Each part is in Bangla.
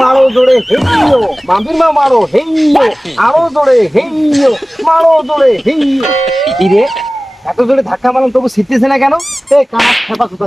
মারো জোরে হেইয়ো মামির মা মারো হেইয়ো, আরও জোরে হেইয়ো, মারো জোরে হেইয়ো। কি রে এত জোরে ধাক্কা মারলাম, তবু শিখতেছে না কেন? এ কানা খেপা সুতা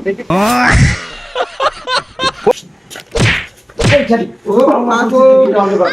গো।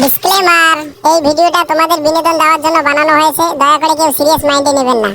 ডিসক্লেমার এই ভিডিওটা তোমাদের বিনোদন দেওয়ার জন্য বানানো হয়েছে। দয়া করে কেউ সিরিয়াস মাইন্ডে নেবেন না।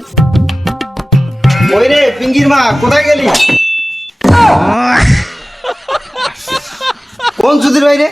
ওই রে, পিঙ্গির মা, কোথায় গেলি? কোন সুধীর ভাই রে?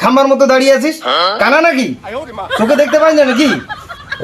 খাম্বার মতো দাঁড়িয়ে আছিস? কানা নাকি? তোকে দেখতে পাই না নাকি?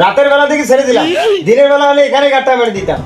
রাতের বেলা থেকে ছেড়ে দিলাম। দিনের বেলা হলে এখানে গাট্টা মেরে দিতাম।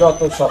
যত সব।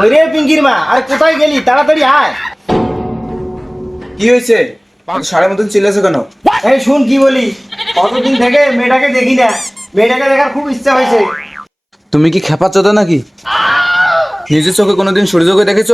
ওই রে পিঙ্কির মা, আর কোথায় গেলি? তাড়াতাড়ি আয়। কি হয়েছে? সাড়ে মতন চিল্লাছো কেন? এই শুন, কি বলি? কতদিন থেকে মেয়েটাকে দেখি না। মেয়েটাকে দেখার খুব ইচ্ছা হয়েছে। তুমি কি খেপা চোদা নাকি? নিজের চোখে কোনোদিন সূর্যকে দেখেছ?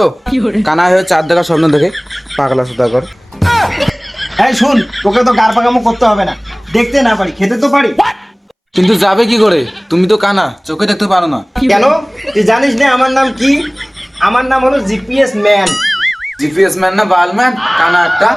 কানা হয়ে চাঁদ দেখার স্বপ্ন দেখে পাগলা সুতা কর। এই শুন তোকে তো গার পাকামো করতে হবে না। দেখতে না পারি খেতে তো পারি। কিন্তু যাবে কি করে? তুমি তো কানা চোখে দেখতে পারো না। কেন? তুই জানিস না আমার নাম কি? আমার নাম হলো জিপিএস ম্যান। জিপিএস ম্যান না বাল ম্যান? কানা একটা।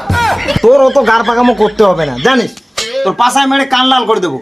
তোর অত গার পাকামো করতে হবে না জানিস? তোর পাশায় মেরে কান লাল করে দেবো।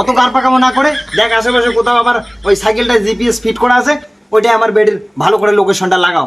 অত গার পাকামো না করে দেখ আশেপাশে কোথাও আমার ওই সাইকেলটা জিপিএস ফিট করা আছে ওইটাই আমার বেডের ভালো করে লোকেশনটা লাগাও।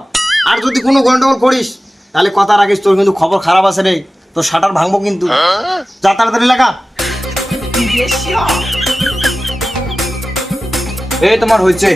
আর যদি কোনো গন্ডগোল করিস তাহলে কথা রাখিস তোর কিন্তু খবর খারাপ আছে রে। তোর শাটার ভাঙবো কিন্তু। যা তাড়াতাড়ি লাগা। এই তোমার হয়েছে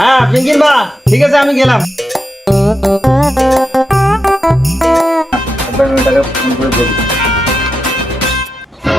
হ্যাঁ পিঙ্কির মা ঠিক আছে আমি গেলাম।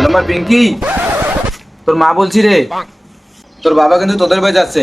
আমার পিঙ্কি তোর মা বলছি রে তোর বাবা কিন্তু তোদের বাড়ি যাচ্ছে।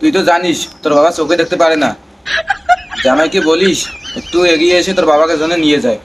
তুই তো জানিস তোর বাবা চোখে দেখতে পারে না। জামাইকে বলিস একটু এগিয়ে এসে তোর বাবাকে জন্য নিয়ে যায়।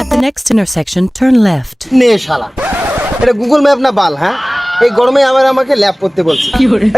At the next intersection, turn left. নে শালা। এটা গুগল ম্যাপ না বাল হ্যাঁ? এই গরমে আবার আমাকে ল্যাব করতে বলছে।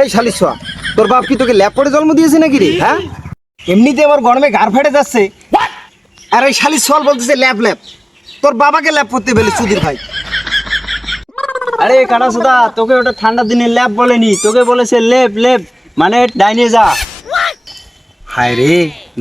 এই শালি সোয়া তোর বাপ কি তোকে ল্যাব পরে জন্ম দিয়েছে নাকি রে হ্যাঁ? এমনিতে আমার গরমে গার ফেটে যাচ্ছে। আর এই শালি সোয়াল বলতেছে ল্যাব ল্যাব তোর বাবাকে ল্যাব করতে পেলে সুধীর ভাই। আরে কানা সুদা তোকে ওটা ঠান্ডার দিনে ল্যাব বলেনি তোকে বলেছে লেপ লেপ মানে ডাইনে যা। হায় রে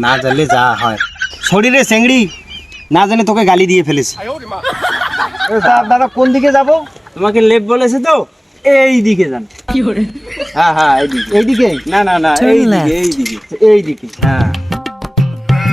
না জানলে যা হয়। শরীরে চেংড়ি না জানে তোকে গালি দিয়ে ফেলেছে। দাদা কোন দিকে যাব? তোমাকে লেপ বলেছে তো? এই দিকে যান হ্যাঁ হ্যাঁ এইদিকে এইদিকে না না না Turn এই দিকে left. এই দিকে এই দিকে হ্যাঁ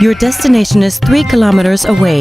Your destination is three kilometers away.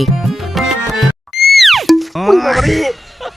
ওই বাবারে,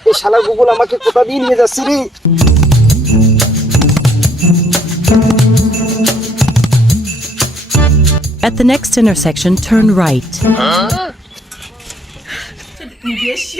এই শালা গুগল আমাকে কোথা দিয়ে নিয়ে যাচ্ছে রে At the next intersection, turn right.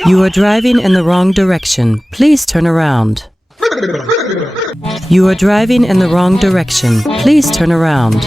You are driving in the wrong direction. Please turn around. You are driving in the wrong direction. Please turn around.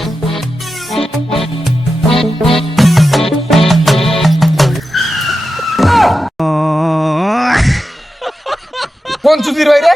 কোন চুদির বাইরে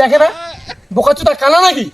দেখে না? বোকা চুদা কানা নাকি?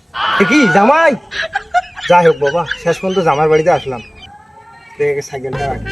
কি জামাই? যাই হোক বাবা শেষ পর্যন্ত জামার বাড়িতে আসলাম। দেখে সাইকেলটা রাখি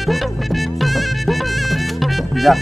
যা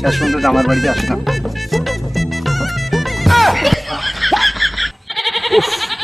শেষ পর্যন্ত জামার বাড়িতে আসলাম।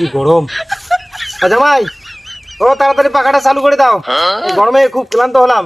কি গরম? আ, জামাই ও তাড়াতাড়ি পাখাটা চালু করে দাও। গরমে খুব ক্লান্ত হলাম।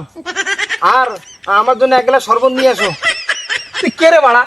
আর আমার জন্য এক গ্লাস শরবত নিয়ে আসো কে রে বাড়া?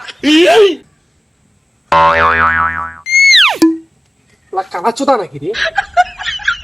কানা চুদা নাকি রে?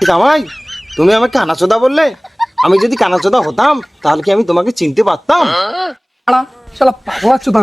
জামাই তুমি আমাকে কানাচোদা বললে? আমি যদি কানাচোদা হতাম তাহলে কি আমি তোমাকে চিনতে পারতাম? শালা পাগলা চুদা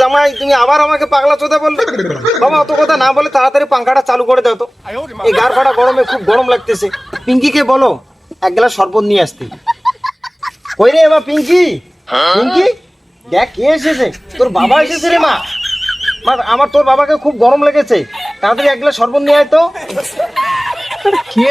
জামাই, তুমি আবার আমাকে পাগলা চোদা বললে? বাবা, অত কথা না বলে তাড়াতাড়ি পাঙ্খাটা চালু করে দাও তো। এই গার ফাটা গরমে খুব গরম লাগতেছে। পিঙ্কিকে বলো, এক গ্লাস শরবত নিয়ে আসতে। কই রে মা পিঙ্কি? পিঙ্কি? দেখ, কে এসেছে? তোর বাবা এসেছে রে মা। মা, আমার তোর বাবাকে খুব গরম লেগেছে। তাড়াতাড়ি এক গ্লাস শরবত নিয়ে আয় তো।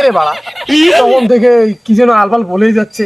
রে বাড়া? তখন থেকে কি যেন আলবাল বলেই যাচ্ছে।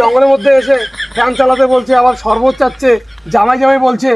জঙ্গলের মধ্যে এসে ফ্যান চালাতে বলছে আবার শরবত চাচ্ছে জামাই জামাই বলছে।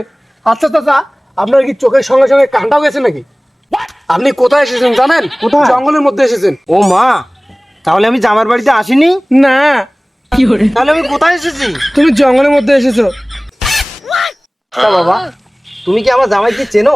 আচ্ছা চাচা আপনার কি চোখের সঙ্গে সঙ্গে কানটাও গেছে নাকি? আপনি কোথায় এসেছেন জানেন? কোথায়? জঙ্গলের মধ্যে এসেছেন। ও মা তাহলে আমি জামার বাড়িতে আসিনি? না। তাহলে আমি কোথায় এসেছি? তুমি জঙ্গলের মধ্যে এসেছ। বাবা তুমি কি আমার জামাইকে চেনো?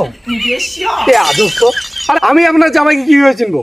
এ তো আর আমি আপনার জামাইকে কীভাবে চিনবো?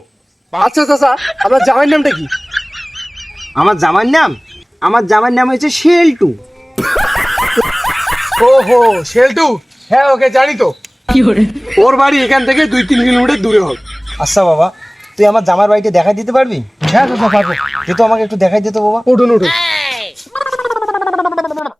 আচ্ছা চাচা আপনার জামাইয়ের নামটা কি? আমার জামার নাম? আমার জামার নাম হচ্ছে শেলটু। ওহো শেলটু? হ্যাঁ ওকে জানি তো। ওর বাড়ি এখান থেকে দুই তিন কিলোমিটার দূরে হবে। আচ্ছা বাবা তুই আমার জামার বাড়িতে দেখাই দিতে পারবি? হ্যাঁ চাচা পারব। যেহেতু আমাকে একটু দেখাই দিত বাবা। উঠুন উঠুন।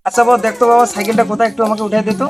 আচ্ছা বাবা দেখতো বাবা সাইকেলটা কোথায়? একটু আমাকে উঠাই দিত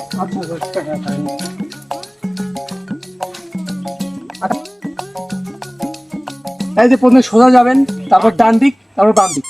এই যে প্রথমে সোজা যাবেন তারপর ডান দিক তারপর বাম দিক।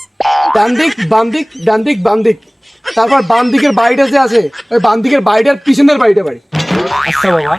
ডান দিক বাম দিক ডান দিক বাম দিক। তারপর বাম দিকের বাড়িটা যে আছে ওই বাম দিকের বাড়িটার পিছনের বাড়িটা বাড়ি। আচ্ছা বাবা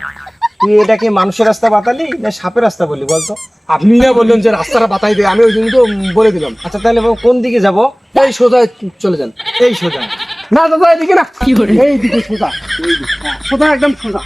তুই এটাকে মানুষের রাস্তা বাতালি না সাপের রাস্তা বললি বলতো? আপনি না বললেন যে রাস্তাটা বাতাই দেয় আমি ওই জন্য তো বলে দিলাম। আচ্ছা তাহলে বাবা কোন দিকে যাব? এই সোজা চলে যান। এই সোজা। না দাদা এদিকে না। কি সোজা এই দিকে, সোজা। সোজা একদম সোজা।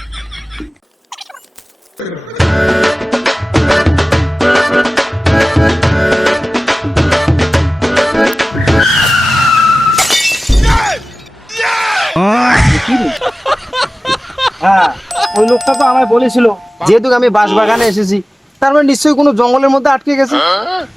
ওই লোকটা তো আমায় বলেছিল। যেহেতু আমি বাঁশ বাগানে এসেছি, তার মানে নিশ্চয়ই কোনো জঙ্গলের মধ্যে আটকে গেছে।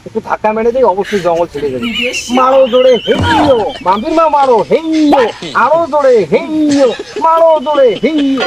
একটু ধাক্কা মেরে দিই, অবশ্যই জঙ্গল যাবে মারো জোরে, হেইয়ো! মামির মা, মারো, হেইয়ো! আরও জোরে, হেইয়ো! মারো জোরে, হেইয়ো!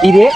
কি রে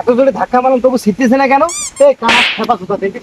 এত জোরে ধাক্কা মারলাম, তবু শিখতেছে না কেন? এ কানা, খেপা কোথা থেকে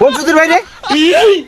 কোন সুধীর ভাই রে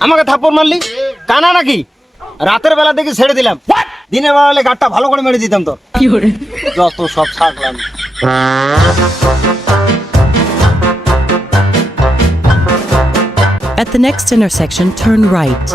আমাকে থাপ্পড় মারলি? কানা নাকি? রাতের বেলা দেখে ছেড়ে দিলাম। দিনের বেলা হলে গাড়টা ভালো করে মেরে দিতাম তো। যত সব থাকলাম At the next intersection, turn right.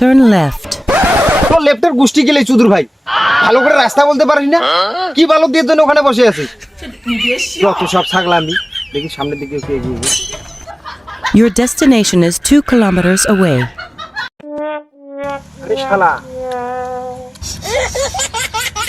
Turn left. তোর লেফটের গুষ্টি গেলে চুদুর ভাই। ভালো করে রাস্তা বলতে পারিস না? কি বালক দিয়ে জন্য ওখানে বসে আছিস? যত সব থাকলাম দেখি সামনের দিকে এগিয়ে। Your destination is two kilometers away.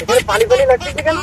এখানে পানি পানি লাগতেছে কেন?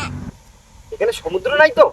এখানে সমুদ্র নাই তো?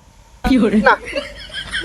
না।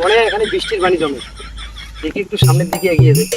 মনে হয় এখানে বৃষ্টির পানি জমে। দেখি একটু সামনের দিকে এগিয়ে যাই।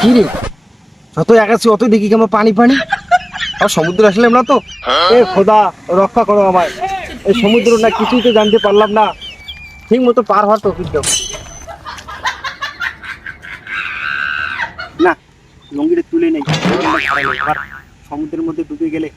কি রে? যত একাছি অত দেখি কেমন পানি পানি। আর সমুদ্র আসলাম না তো এ খোদা রক্ষা করো আমায়। এই সমুদ্র না কিছুই তো জানতে পারলাম না। ঠিক মতো পার হওয়ার তো দাও না লঙ্গিটা তুলে নেই। আবার সমুদ্রের মধ্যে ডুবে গেলে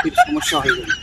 খুব সমস্যা হয়ে যাবে।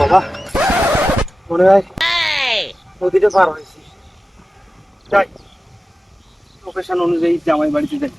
বাবা। মনে হয় নদীটা পার হয়েছি। যাই লোকেশন অনুযায়ী জামাই বাড়িতে যাই।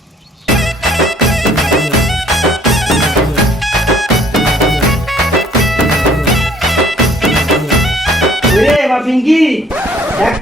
রে মা পিঙ্কি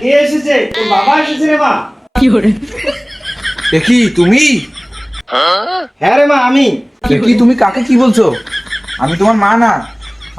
কে এসেছে? তোর বাবা এসেছে রে মা। দেখি তুমি? হ্যাঁ রে মা আমি। দেখি তুমি কাকে কি বলছো? আমি তোমার মা না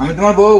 আমি তোমার বউ।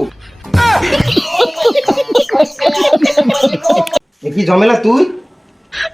কি ঝামেলা তুই?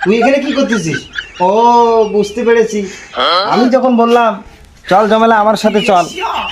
তুই এখানে কি করতেছিস? ও বুঝতে পেরেছি। আমি যখন বললাম চল ঝামেলা আমার সাথে চল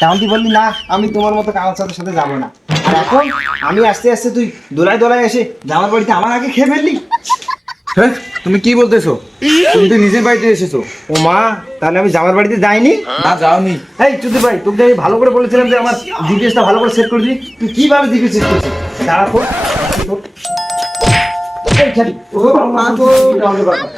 তখন তুই বললি না আমি তোমার মতো কামার সাথে সাথে যাব না। আর এখন আমি আস্তে আস্তে তুই দোলায় দোলায় এসে জামার বাড়িতে আমার আগে খেয়ে ফেললি। তুমি কি বলতেছো? তুমি তো নিজের বাড়িতে এসেছ। ও মা তাহলে আমি জামার বাড়িতে যাইনি? না যাওনি। এই চুদি ভাই তোকে আমি ভালো করে বলেছিলাম যে আমার জিপিএসটা ভালো করে সেট করে দিবি। তুই কীভাবে জিপিএস সেট করছিস? দাঁড়া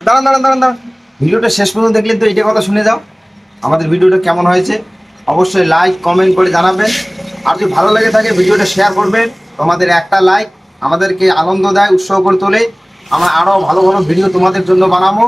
দাঁড়ান দাঁড়ান দাঁড়ান দাঁড়ান। ভিডিওটা শেষ পর্যন্ত দেখলেন তো এইটা কথা শুনে যাও। আমাদের ভিডিওটা কেমন হয়েছে, অবশ্যই লাইক কমেন্ট করে জানাবেন। আর যদি ভালো লেগে থাকে, ভিডিওটা শেয়ার করবেন। তোমাদের একটা লাইক আমাদেরকে আনন্দ দেয়, উৎসাহ করে তোলে। আমরা আরও ভালো ভালো ভিডিও তোমাদের জন্য বানাবো।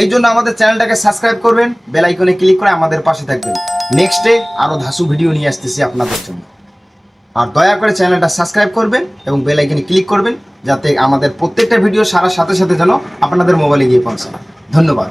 এই জন্য আমাদের চ্যানেলটাকে সাবস্ক্রাইব করবেন। বেল আইকনে ক্লিক করে আমাদের পাশে থাকবেন। নেক্সটে আরও ধাসু ভিডিও নিয়ে আসতেছি আপনাদের জন্য। আর দয়া করে চ্যানেলটা সাবস্ক্রাইব করবেন এবং বেল আইকনে ক্লিক করবেন যাতে আমাদের প্রত্যেকটা ভিডিও সারার সাথে সাথে যেন আপনাদের মোবাইলে গিয়ে পৌঁছায়। ধন্যবাদ।